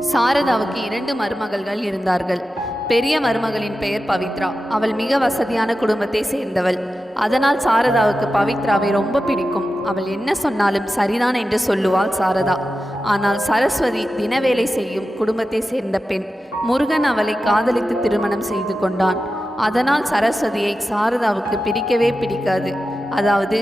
சாரதாவுக்கு இரண்டு மருமகள்கள் இருந்தார்கள். பெரிய மருமகளின் பெயர் பவித்ரா. அவள் மிக வசதியான குடும்பத்தை சேர்ந்தவள். அதனால் சாரதாவுக்கு பவித்ராவை ரொம்ப பிடிக்கும். அவள் என்ன சொன்னாலும் சரிதான் என்று சொல்லுவாள் சாரதா. ஆனால் சரஸ்வதி தினவேலை செய்யும் குடும்பத்தை சேர்ந்த பெண் முருகன் அவளை காதலித்து திருமணம் செய்து கொண்டான். அதனால் சரஸ்வதியை சாரதாவுக்கு பிடிக்கவே பிடிக்காது. அதாவது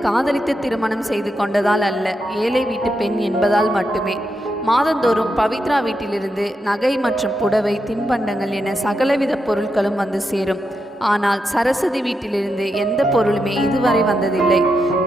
காதலித்து திருமணம் செய்து கொண்டதால் அல்ல ஏழை வீட்டு பெண் என்பதால் மட்டுமே. மாதந்தோறும் பவித்ரா வீட்டிலிருந்து நகை மற்றும் புடவை தின்பண்டங்கள் என சகலவித பொருட்களும் வந்து சேரும். ஆனால் சரஸ்வதி வீட்டிலிருந்து எந்த பொருளுமே இதுவரை வந்ததில்லை.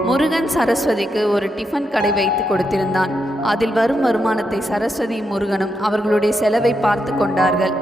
முருகன் சரஸ்வதிக்கு ஒரு டிஃபன் கடை வைத்து கொடுத்திருந்தான். அதில் வரும் வருமானத்தை சரஸ்வதி முருகனும் அவர்களுடைய செலவை பார்த்து கொண்டார்கள்.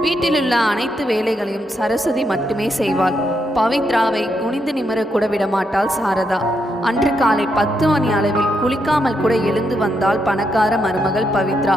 வீட்டிலுள்ள அனைத்து வேலைகளையும் சரஸ்வதி மட்டுமே செய்வாள். பவித்ராவை குனிந்து நிமிர கூட விடமாட்டாள் சாரதா. அன்று காலை பத்து மணி அளவில் குளிக்காமல் கூட எழுந்து வந்தாள் பணக்கார மருமகள் பவித்ரா.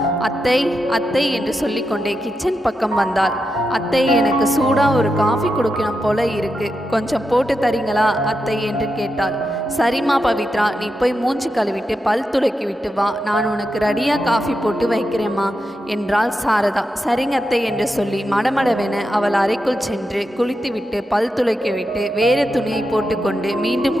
அத்தை அத்தை என்று சொல்லிக்கொண்டே கிச்சன் பக்கம் வந்தாள். அத்தை எனக்கு சூடா ஒரு காஃபி கொடுக்கணும் போல இருக்கு. கொஞ்சம் போட்டு தரீங்களா? அத்தை என்று கேட்டாள். சரிம்மா பவித்ரா நீ போய் மூஞ்சி கழுவிட்டு பல் துளக்கி விட்டு வா. நான் உனக்கு ரெடியா காஃபி போட்டு வைக்கிறேம்மா என்றாள் சாரதா. சரிங்க அத்தை என்று சொல்லி மடமடவென அவள் அறைக்குள் சென்று குளித்துவிட்டு பல் துளைக்கிவிட்டு வேறு துணியை போட்டுக்கொண்டு மீண்டும்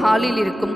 ஹாலில் இருக்கும்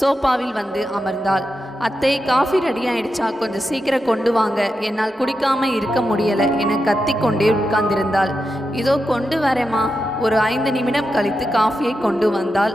சோஃபாவில் வந்து அமர்ந்தாள். அத்தை காஃபி ரெடி ஆயிடுச்சா? கொஞ்சம் சீக்கிரம் கொண்டு வாங்க. என்னால் குடிக்காம இருக்க முடியல என கத்திக்கொண்டே உட்கார்ந்திருந்தாள். இதோ கொண்டு வரேம்மா. ஒரு ஐந்து நிமிடம் கழித்து காஃபியை கொண்டு வந்தாள்.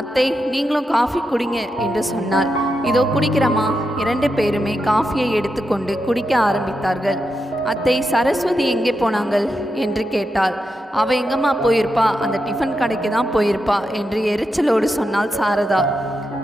அத்தை நீங்களும் காஃபி குடிங்க என்று சொன்னாள். இதோ குடிக்கிறம்மா. இரண்டு பேருமே காஃபியை எடுத்துக்கொண்டு குடிக்க ஆரம்பித்தார்கள். அத்தை சரஸ்வதி எங்கே போனாங்கள்? என்று கேட்டாள். அவ எங்கம்மா போயிருப்பா? அந்த டிஃபன் கடைக்கு தான் போயிருப்பா என்று எரிச்சலோடு சொன்னாள் சாரதா.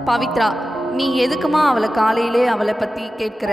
பவித்ரா நீ எதுக்குமா அவளை காலையிலே அவளை பற்றி கேட்கிற?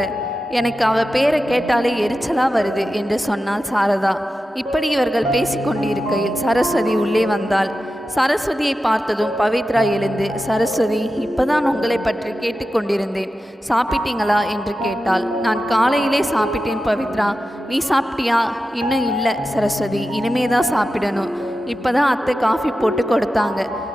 எனக்கு அவ பேரை கேட்டாலே எரிச்சலா வருது என்று சொன்னாள் சாரதா. இப்படி இவர்கள் பேசிக்கொண்டிருக்கையில் சரஸ்வதி உள்ளே வந்தாள். சரஸ்வதியை பார்த்ததும் பவித்ரா எழுந்து சரஸ்வதி இப்பதான் உங்களை பற்றி கேட்டுக்கொண்டிருந்தேன். சாப்பிட்டீங்களா? என்று கேட்டாள். நான் காலையிலே சாப்பிட்டேன் பவித்ரா. நீ சாப்பிட்டியா? இன்னும் இல்லை சரஸ்வதி இனிமே தான் சாப்பிடணும். இப்பதான் அத்தை காஃபி போட்டு கொடுத்தாங்க.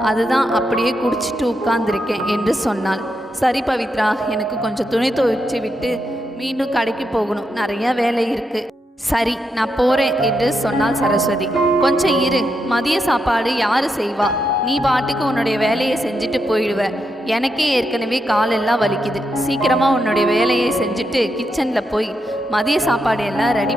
அதுதான் அப்படியே குடிச்சிட்டு உட்கார்ந்திருக்கேன் என்று சொன்னாள். சரி பவித்ரா எனக்கு கொஞ்சம் துணி துவைச்சு விட்டு மீண்டும் கடைக்கு போகணும். நிறைய வேலை இருக்கு. சரி நான் போறேன் என்று சொன்னாள் சரஸ்வதி. கொஞ்சம் இரு. மதிய சாப்பாடு யாரு செய்வா? நீ பாட்டுக்கு உன்னுடைய வேலையை செஞ்சுட்டு போயிடுவ. எனக்கே ஏற்கனவே காலெல்லாம் வலிக்குது. சீக்கிரமா உன்னுடைய வேலையை செஞ்சுட்டு கிச்சன்ல போய் மதிய சாப்பாடு எல்லாம் ரெடி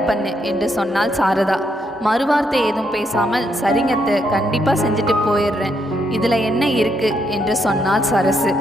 பண்ணு என்று சொன்னால் சாரதா. மறுவார்த்தை ஏதும் பேசாமல் சரிங்கத்தை கண்டிப்பா செஞ்சுட்டு போயிடுறேன். இதுல என்ன இருக்கு? என்று சொன்னால் சரசு.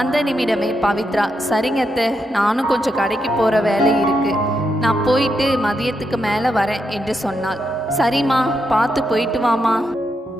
அந்த நிமிடமே பவித்ரா சரிங்கத்தை நானும் கொஞ்சம் கடைக்கு போகிற வேலை இருக்குது நான் போயிட்டு மதியத்துக்கு மேலே வரேன் என்று சொன்னாள். சரிம்மா பார்த்து போயிட்டு வாமா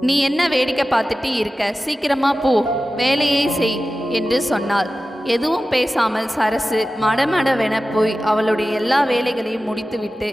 நீ என்ன வேடிக்கை பார்த்துட்டு இருக்க? சீக்கிரமா போ வேலையே செய் என்று சொன்னாள். எதுவும் பேசாமல் சரசு மடமடவென போய் அவளுடைய எல்லா வேலைகளையும் முடித்துவிட்டு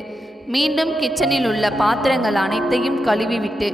மீண்டும் கிச்சனில் உள்ள பாத்திரங்கள் அனைத்தையும் கழுவிவிட்டு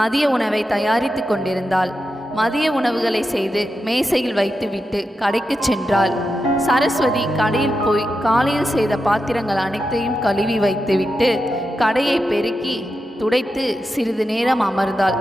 மதிய உணவை தயாரித்து கொண்டிருந்தாள். மதிய உணவுகளை செய்து மேசையில் வைத்துவிட்டு கடைக்கு சென்றாள். சரஸ்வதி கடையில் போய் காலையில் செய்த பாத்திரங்கள் அனைத்தையும் கழுவி வைத்துவிட்டு கடையை பெருக்கி துடைத்து சிறிது நேரம் அமர்ந்தாள்.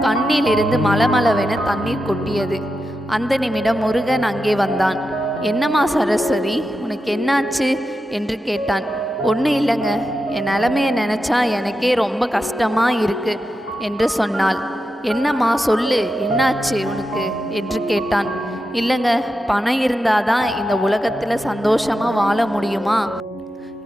கண்ணிலிருந்து மலமளவென தண்ணீர் கொட்டியது. அந்த நிமிடம் முருகன் அங்கே வந்தான். என்னம்மா சரஸ்வதி உனக்கு என்னாச்சு? என்று கேட்டான். ஒன்றும் இல்லைங்க. என் நிலமையை நினச்சா எனக்கே ரொம்ப கஷ்டமாக இருக்கு என்று சொன்னாள். என்னம்மா சொல்லு? என்னாச்சு உனக்கு? என்று கேட்டான். இல்லைங்க பணம் இருந்தாதான் இந்த உலகத்தில் சந்தோஷமாக வாழ முடியுமா?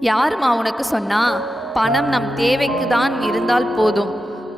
யாரும்மா உனக்கு சொன்னா? பணம் நம் தேவைக்கு தான் இருந்தால் போதும்.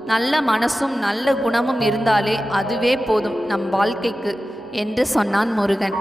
நல்ல மனசும் நல்ல குணமும் இருந்தாலே அதுவே போதும் நம் வாழ்க்கைக்கு என்று சொன்னான் முருகன்.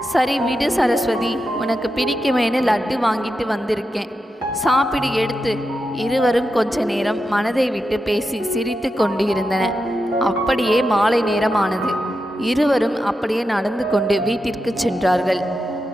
சரி விடு சரஸ்வதி உனக்கு பிடிக்குமேனு லட்டு வாங்கிட்டு வந்திருக்கேன். சாப்பிடு எடுத்து. இருவரும் கொஞ்ச நேரம் மனதை விட்டு பேசி சிரித்து கொண்டு இருந்தன அப்படியே மாலை நேரமானது. இருவரும் அப்படியே நடந்து கொண்டு வீட்டிற்கு சென்றார்கள்.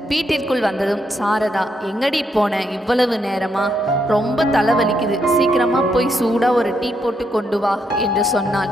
வீட்டிற்குள் வந்ததும் சாரதா எங்கடி போன? இவ்வளவு நேரமா? ரொம்ப தலைவலிக்குது. சீக்கிரமா போய் சூடா ஒரு டீ போட்டு கொண்டு வா என்று சொன்னாள்.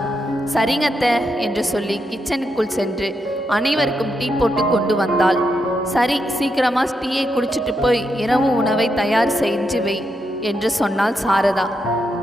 சரிங்கத்த என்று சொல்லி கிச்சனுக்குள் சென்று அனைவருக்கும் டீ போட்டு கொண்டு வந்தாள். சரி சீக்கிரமா டீயை குடிச்சிட்டு போய் இரவு உணவை தயார் செஞ்சு வை என்று சொன்னாள் சாரதா.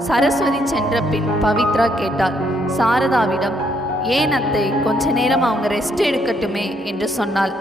சரஸ்வதி சென்ற பின் பவித்ரா கேட்டாள் சாரதாவிடம் ஏன் அத்தை கொஞ்ச நேரம் அவங்க ரெஸ்ட் எடுக்கட்டுமே? என்று சொன்னாள்.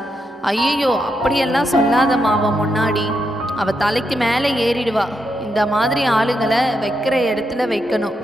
ஐயையோ அப்படியெல்லாம் சொல்லாதம்மா அவன் முன்னாடி அவ தலைக்கு மேலே ஏறிடுவா. இந்த மாதிரி ஆளுங்களை வைக்கிற இடத்துல வைக்கணும்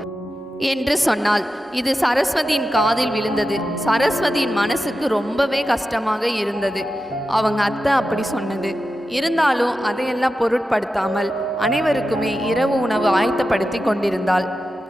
என்று சொன்னாள். இது சரஸ்வதியின் காதில் விழுந்தது. சரஸ்வதியின் மனசுக்கு ரொம்பவே கஷ்டமாக இருந்தது. அவங்க அத்தை அப்படி சொன்னது. இருந்தாலும் அதையெல்லாம் பொருட்படுத்தாமல் அனைவருக்குமே இரவு உணவு ஆயத்தப்படுத்தி கொண்டிருந்தாள்.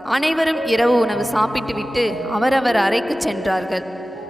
அனைவரும் இரவு உணவு சாப்பிட்டுவிட்டு அவரவர் அறைக்கு சென்றார்கள்.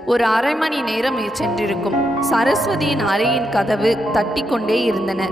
ஒரு அரை மணி நேரம் சென்றிருக்கும். சரஸ்வதியின் அறையின் கதவு தட்டி கொண்டே இருந்தன.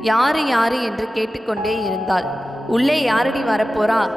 யாரு யாரு என்று கேட்டுக்கொண்டே இருந்தாள். உள்ளே யாரடி வரப்போறா?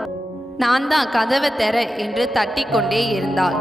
நான் தான் கதவை தர என்று தட்டி கொண்டே இருந்தாள்.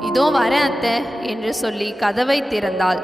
இதோ வர அத்தை என்று சொல்லி கதவை திறந்தாள்.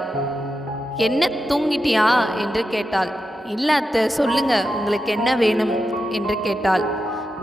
என்ன தூங்கிட்டியா? என்று கேட்டாள். இல்லை அத்தை சொல்லுங்க உங்களுக்கு என்ன வேணும்? என்று கேட்டாள்.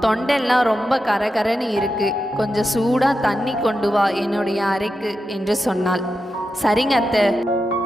தொண்டெல்லாம் ரொம்ப கரகரன்னு இருக்கு. கொஞ்சம் சூடா தண்ணி கொண்டு வா என்னுடைய அறைக்கு என்று சொன்னாள். சரிங்க அத்தை.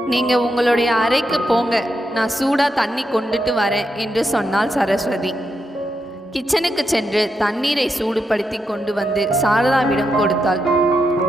நீங்க உங்களுடைய அறைக்கு போங்க. நான் சூடா தண்ணி கொண்டுட்டு வரேன் என்று சொன்னாள் சரஸ்வதி. கிச்சனுக்கு சென்று தண்ணீரை சூடுபடுத்தி கொண்டு வந்து சாரதாவிடம் கொடுத்தாள்.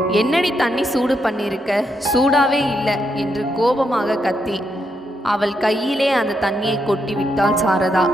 என்னடி தண்ணி சூடு பண்ணியிருக்க? சூடாவே இல்லை என்று கோபமாக கத்தி அவள் கையிலே அந்த தண்ணியை கொட்டி விட்டாள் சாரதா.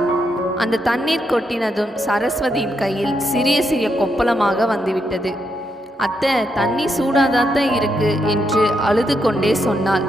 அந்த தண்ணீர் கொட்டினதும் சரஸ்வதியின் கையில் சிறிய சிறிய கொப்பளமாக வந்துவிட்டது. அத்தை தண்ணி சூடாதான் இருக்கு என்று அழுது கொண்டே சொன்னாள்.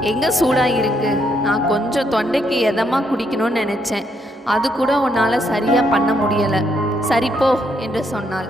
எங்க சூடா இருக்கு? நான் கொஞ்சம் தொண்டைக்கு எதமா குடிக்கணும்னு நினைச்சேன். அது கூட உன்னால சரியா பண்ண முடியல. சரிப்போ என்று சொன்னாள்.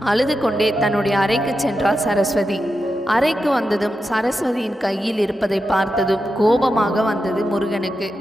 அழுது கொண்டே தன்னுடைய அறைக்கு சென்றாள் சரஸ்வதி. அறைக்கு வந்ததும் சரஸ்வதியின் கையில் இருப்பதை பார்த்ததும் கோபமாக வந்தது முருகனுக்கு.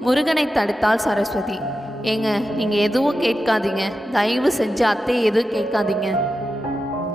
முருகனை தடுத்தாள் சரஸ்வதி. ஏங்க நீங்கள் எதுவும் கேட்காதீங்க. தயவு செஞ்சு அத்தை எதுவும் கேட்காதீங்க.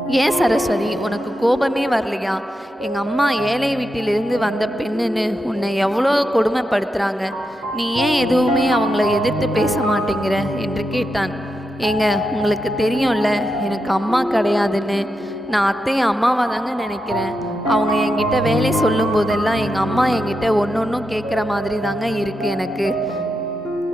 ஏன் சரஸ்வதி உனக்கு கோபமே வரலையா? எங்கள் அம்மா ஏழை வீட்டிலிருந்து வந்த பெண்ணுன்னு உன்னை எவ்வளோ கொடுமைப்படுத்துகிறாங்க நீ ஏன் எதுவுமே அவங்கள எதிர்த்து பேச மாட்டேங்கிற? என்று கேட்டான். ஏங்க உங்களுக்கு தெரியும்ல எனக்கு அம்மா கிடையாதுன்னு. நான் அத்தையும் அம்மாவாக தாங்க நினைக்கிறேன். அவங்க என்கிட்ட வேலை சொல்லும் போதெல்லாம் எங்கள் அம்மா என்கிட்ட ஒன்று ஒன்றும் கேட்குற மாதிரி தாங்க இருக்குது எனக்கு.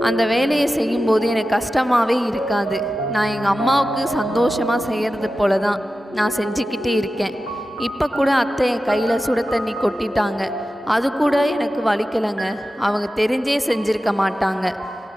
அந்த வேலையை செய்யும்போது எனக்கு கஷ்டமாகவே இருக்காது. நான் எங்கள் அம்மாவுக்கு சந்தோஷமாக செய்கிறது போல தான் நான் செஞ்சுக்கிட்டே இருக்கேன். இப்போ கூட அத்தை என் கையில் சுட தண்ணி கொட்டிட்டாங்க. அது கூட எனக்கு வலிக்கலைங்க. அவங்க தெரிஞ்சே செஞ்சிருக்க மாட்டாங்க.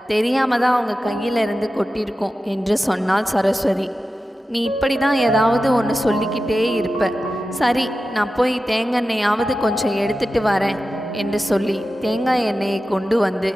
தெரியாம தான் அவங்க கையில் இருந்து கொட்டியிருக்கோம் என்று சொன்னாள் சரஸ்வதி நீ இப்படி தான் ஏதாவது ஒன்று சொல்லிக்கிட்டே இருப்ப. சரி நான் போய் தேங்காய் எண்ணெயாவது கொஞ்சம் எடுத்துட்டு வரேன் என்று சொல்லி தேங்காய் எண்ணெயை கொண்டு வந்து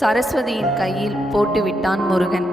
சரஸ்வதியின் கையில் போட்டுவிட்டான் முருகன்.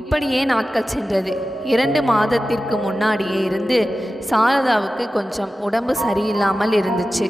இப்படியே நாட்கள் சென்றது. இரண்டு மாதத்திற்கு முன்னாடியே இருந்து சாரதாவுக்கு கொஞ்சம் உடம்பு சரியில்லாமல் இருந்துச்சு.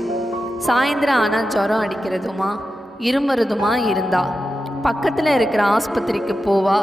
சாயந்தரம் ஆனால் ஜுரம் அடிக்கிறதுமா இருமுறதுமா இருந்தா பக்கத்தில் இருக்கிற ஆஸ்பத்திரிக்கு போவா.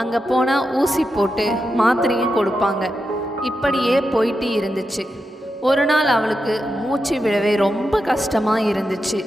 அங்கே போனால் ஊசி போட்டு மாத்திரையும் கொடுப்பாங்க. இப்படியே போயிட்டு இருந்துச்சு. ஒரு நாள் அவளுக்கு மூச்சு விடவே ரொம்ப கஷ்டமாக இருந்துச்சு.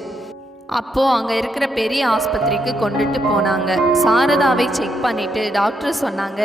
அப்போது அங்கே இருக்கிற பெரிய ஆஸ்பத்திரிக்கு கொண்டுட்டு போனாங்க. சாரதாவை செக் பண்ணிட்டு டாக்டர் சொன்னாங்க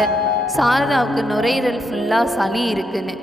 சாரதாவுக்கு நுரையீரல் ஃபுல்லாக சளி இருக்குன்னு.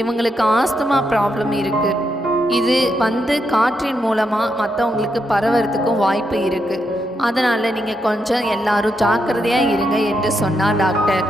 இவங்களுக்கு ஆஸ்துமா ப்ராப்ளம் இருக்குது இது வந்து காற்றின் மூலமாக மற்றவங்களுக்கு பரவறதுக்கும் வாய்ப்பு இருக்குது அதனால் நீங்கள் கொஞ்சம் எல்லாரும் ஜாக்கிரதையாக இருங்க என்று சொன்னார் டாக்டர்.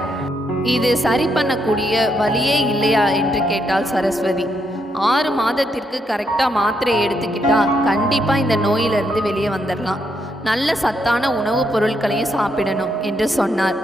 இது சரி பண்ணக்கூடிய வழியே இல்லையா என்று கேட்டாள் சரஸ்வதி. ஆறு மாதத்திற்கு கரெக்டாக மாத்திரை எடுத்துக்கிட்டா கண்டிப்பாக இந்த நோயிலிருந்து வெளியே வந்துடலாம் நல்ல சத்தான உணவுப் பொருட்களையும் சாப்பிடணும் என்று சொன்னார்.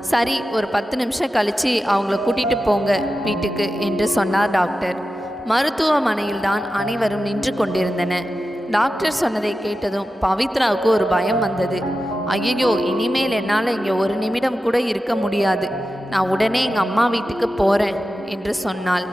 சரி ஒரு பத்து நிமிஷம் கழித்து அவங்கள கூட்டிகிட்டு போங்க வீட்டுக்கு என்று சொன்னார் டாக்டர். மருத்துவமனையில் தான் அனைவரும் நின்று கொண்டிருந்தன. டாக்டர் சொன்னதை கேட்டதும் பவித்ராவுக்கு ஒரு பயம் வந்தது. ஐயோ இனிமேல் என்னால் இங்கே ஒரு நிமிடம் கூட இருக்க முடியாது. நான் உடனே எங்கள் அம்மா வீட்டுக்கு போகிறேன் என்று சொன்னாள்.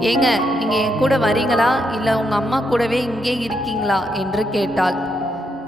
ஏங்க நீங்கள் என் கூட வரீங்களா? இல்லை உங்கள் அம்மா கூடவே இங்கே இருக்கீங்களா? என்று கேட்டாள்.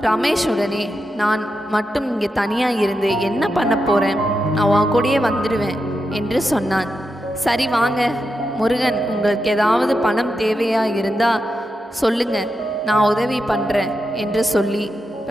ரமேஷ் உடனே நான் மட்டும் இங்கே தனியாக இருந்து என்ன பண்ண போகிறேன் நான் உன் கூடயே வந்துடுவேன் என்று சொன்னான். சரி வாங்க. முருகன் உங்களுக்கு ஏதாவது பணம் தேவையா இருந்தால் சொல்லுங்க. நான் உதவி பண்ணுறேன் என்று சொல்லி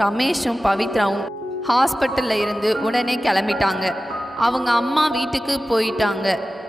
ரமேஷும் பவித்ராவும் ஹாஸ்பிட்டலில் இருந்து உடனே கிளம்பிட்டாங்க. அவங்க அம்மா வீட்டுக்கு போயிட்டாங்க.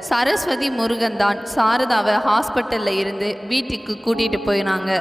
சரஸ்வதி முருகன் தான் சாரதாவை ஹாஸ்பிட்டலில் இருந்து வீட்டுக்கு கூட்டிகிட்டு போயினாங்க.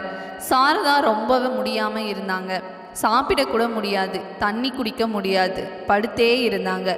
சாரதா ரொம்பவே முடியாமல் இருந்தாங்க. சாப்பிடக்கூட முடியாது தண்ணி குடிக்க முடியாது படுத்தே இருந்தாங்க.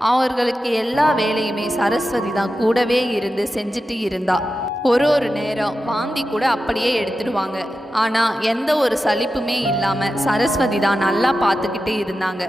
அவர்களுக்கு எல்லா வேலையுமே சரஸ்வதி தான் கூடவே இருந்து செஞ்சுட்டு இருந்தா. ஒரு ஒரு நேரம் வாந்தி கூட அப்படியே எடுத்துடுவாங்க. ஆனால் எந்த ஒரு சலிப்புமே இல்லாமல் சரஸ்வதி தான் நல்லா பார்த்துக்கிட்டே இருந்தாங்க.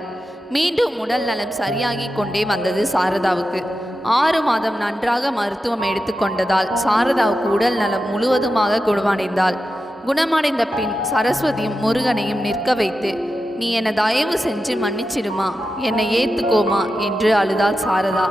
மீண்டும் உடல் நலம் சரியாகி கொண்டே வந்தது சாரதாவுக்கு. ஆறு மாதம் நன்றாக மருத்துவம் எடுத்துக்கொண்டதால் சாரதாவுக்கு உடல் நலம் முழுவதுமாக குணமடைந்தாள். குணமடைந்த பின் சரஸ்வதியும் முருகனையும் நிற்க வைத்து நீ என்னை தயவு செஞ்சு மன்னிச்சிடுமா? என்னை ஏத்துக்கோமா? என்று அழுதாள் சாரதா.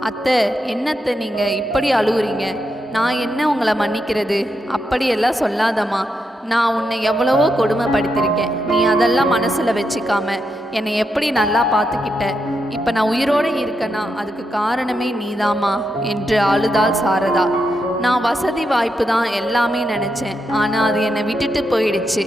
அத்தை என்னத்தை நீங்க இப்படி அழுவுறீங்க? நான் என்ன உங்களை மன்னிக்கிறது? அப்படியெல்லாம் சொல்லாதம்மா. நான் உன்னை எவ்வளவோ கொடுமைப்படுத்திருக்கேன் நீ அதெல்லாம் மனசில் வச்சுக்காம என்னை எப்படி நல்லா பார்த்துக்கிட்ட? இப்போ நான் உயிரோடு இருக்கேனா? அதுக்கு காரணமே நீதாம்மா என்று அழுதாள் சாரதா. நான் வசதி வாய்ப்பு தான் எல்லாமே நினச்சேன். ஆனால் அது என்னை விட்டுட்டு போயிடுச்சு.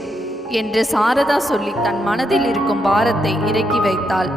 என்று சாரதா சொல்லி தன் மனதில் இருக்கும் பாரத்தை இறக்கி வைத்தாள்.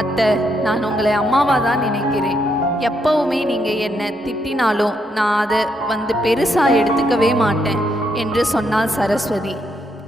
அத்தை நான் உங்களை அம்மாவா தான் நினைக்கிறேன். எப்பவுமே நீங்கள் என்னை திட்டினாலும் நான் அதை வந்து பெருசாக எடுத்துக்கவே மாட்டேன் என்று சொன்னாள் சரஸ்வதி.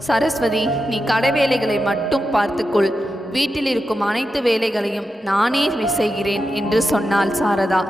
சரஸ்வதி நீ கடை வேலைகளை மட்டும் பார்த்துக்கொள். வீட்டில் இருக்கும் அனைத்து வேலைகளையும் நானே செய்கிறேன் என்று சொன்னாள் சாரதா.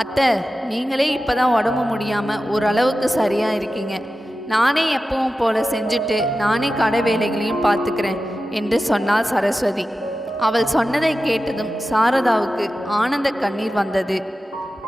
அத்தை நீங்களே இப்போதான் உடம்பு முடியாமல் ஓரளவுக்கு சரியாக இருக்கீங்க. நானே எப்பவும் போல செஞ்சுட்டு நானே கடை வேலைகளையும் பார்த்துக்கிறேன் என்று சொன்னாள் சரஸ்வதி. அவள் சொன்னதை கேட்டதும் சாரதாவுக்கு ஆனந்த கண்ணீர் வந்தது.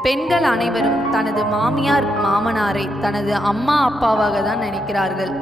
பெண்கள் அனைவரும் தனது மாமியார் மாமனாரை தனது அம்மா அப்பாவாக தான் நினைக்கிறார்கள்.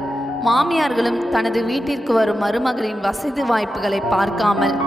மாமியார்களும் தனது வீட்டிற்கு வரும் மருமகளின் வசதி வாய்ப்புகளை பார்க்காமல்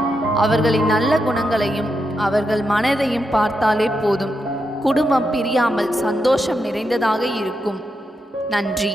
அவர்களின் நல்ல குணங்களையும் அவர்கள் மனதையும் பார்த்தாலே போதும். குடும்பம் பிரியாமல் சந்தோஷம் நிறைந்ததாக இருக்கும். நன்றி.